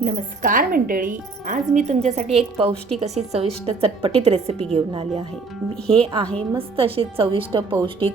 नमस्कार मंडळी आज मी तुमच्यासाठी एक पौष्टिक अशी चविष्ट चटपटीत रेसिपी घेऊन आली आहे. हे आहे मस्त असे चविष्ट पौष्टिक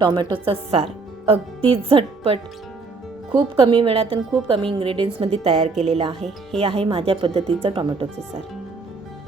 टोमॅटोचा सार. अगदी झटपट खूप कमी वेळात आणि खूप कमी इंग्रेडियंट्समध्ये तयार केलेलं आहे. हे आहे माझ्या पद्धतीचं टोमॅटोचं सार.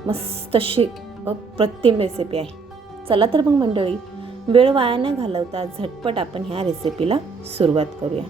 मस्त अशी अप्रतिम रेसिपी आहे. चला तर मग मंडळी वेळ वाया न घालवता झटपट आपण ह्या रेसिपीला सुरुवात करूया.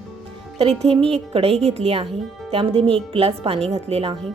तर इथे मी एक कढई घेतली आहे. त्यामध्ये मी एक ग्लास पाणी घातलेलं आहे.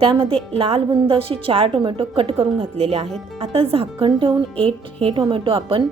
त्यामध्ये लाल बुंद असे चार टोमॅटो कट करून घातलेले आहेत. आता झाकण ठेवून एक हे टोमॅटो आपण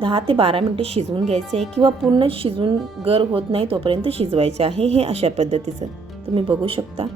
दहा ते बारा मिनटं शिजवून घ्यायचे आहे किंवा पूर्ण शिजून गर होत नाही तोपर्यंत शिजवायचे आहे हे अशा पद्धतीचं. तुम्ही बघू शकता.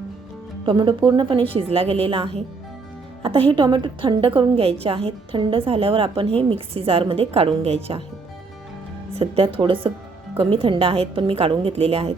टोमॅटो पूर्णपणे शिजला गेलेला आहे. आता हे टोमॅटो थंड करून घ्यायचे आहेत. थंड झाल्यावर आपण हे मिक्सी जारमध्ये काढून घ्यायचे आहेत. सध्या थोडंसं कमी थंड आहेत पण मी काढून घेतलेले आहेत.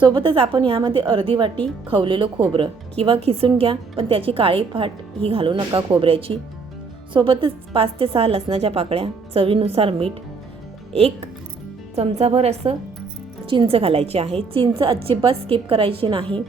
सोबतच आपण यामध्ये अर्धी वाटी खवलेलं खोबरं किंवा खिसून घ्या पण त्याची काळी फाट ही घालू नका खोबऱ्याची. सोबतच पाच ते सहा लसणाच्या पाकळ्या चवीनुसार मीठ एक चमचाभर असं चिंच घालायची आहे. चिंच अजिबात स्किप करायची नाही.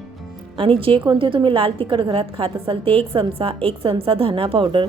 आणि जे कोणते तुम्ही लाल तिखट घरात खात असाल ते एक चमचा एक चमचा धना पावडर.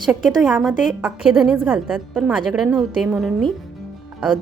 शक्यतो ह्यामध्ये अख्खे धनेच घालतात पण माझ्याकडे नव्हते म्हणून मी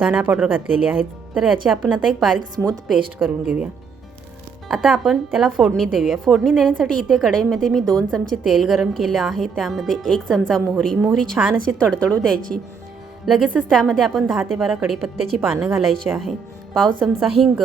धना पावडर घातलेली आहे. तर याची आपण आता एक बारीक स्मूथ पेस्ट करून घेऊया. आता आपण त्याला फोडणी देऊया. फोडणी देण्यासाठी इथे कढईमध्ये मी दोन चमचे तेल गरम केलं आहे. त्यामध्ये एक चमचा मोहरी. मोहरी छान अशी तडतडू द्यायची. लगेचच त्यामध्ये आपण दहा ते बारा कढीपत्त्याची पानं घालायची आहे. पाव चमचा हिंग.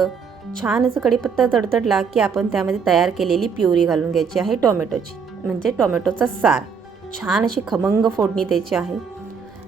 छान असं कढीपत्ता तडतडला की आपण त्यामध्ये तयार केलेली प्युरी घालून घ्यायची आहे टोमॅटोची. म्हणजे टोमॅटोचा सार. छान अशी खमंग फोडणी द्यायची आहे.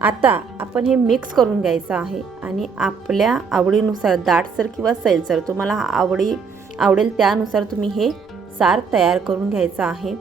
आता आपण हे मिक्स करून घ्यायचं आहे आणि आपल्या आवडीनुसार दाटसर किंवा सैलसर तुम्हाला आवडी आवडेल त्यानुसार तुम्ही हे सार तयार करून घ्यायचं आहे.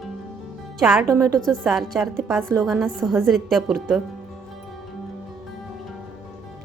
चार टोमॅटोचं सार चार ते पाच लोकांना सहजरित्या पुरतं.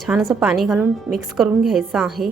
छान असं पाणी घालून मिक्स करून घ्यायचं आहे.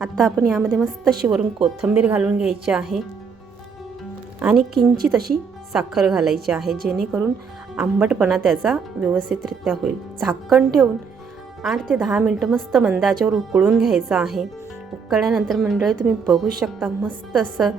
आत्ता आपण यामध्ये मस्त अशी वरून कोथिंबीर घालून घ्यायची आहे. आणि किंचित अशी साखर घालायची आहे जेणेकरून आंबटपणा त्याचा व्यवस्थितरित्या होईल. झाकण ठेवून आठ ते दहा मिनटं मस्त मंदाच्यावर उकळून घ्यायचं आहे. उकळल्यानंतर मंडळी तुम्ही बघू शकता मस्त असं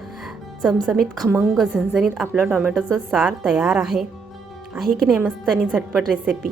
चमचमीत खमंग झणझणीत आपलं टोमॅटोचं सार तयार आहे. आहे की नाही मस्त आणि झटपट रेसिपी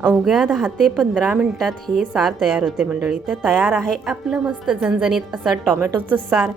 अवघ्या दहा ते पंधरा मिनटात हे सार तयार होते मंडळी. तर तयार आहे आपलं मस्त झणझणीत असं टोमॅटोचं सार.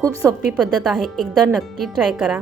खूप सोपी पद्धत आहे. एकदा नक्की ट्राय करा.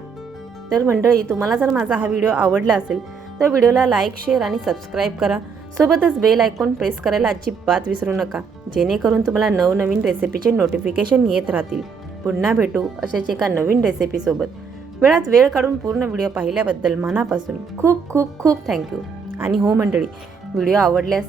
तर मंडळी तुम्हाला जर माझा हा व्हिडिओ आवडला असेल तर व्हिडिओला लाईक शेअर आणि सबस्क्राईब करा. सोबतच बेल आयकॉन प्रेस करायला अजिबात विसरू नका जेणेकरून तुम्हाला नवनवीन रेसिपीचे नोटिफिकेशन येत राहतील. पुन्हा भेटू अशाच एका नवीन रेसिपीसोबत वेळात वेळ काढून पूर्ण व्हिडिओ पाहिल्याबद्दल मनापासून खूप खूप खूप थँक्यू आणि हो मंडळी व्हिडिओ आवडल्यास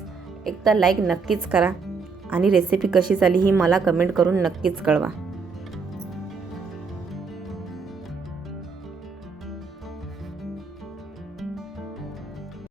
एकदा लाईक नक्कीच करा. आणि रेसिपी कशी झाली ही मला कमेंट करून नक्कीच कळवा.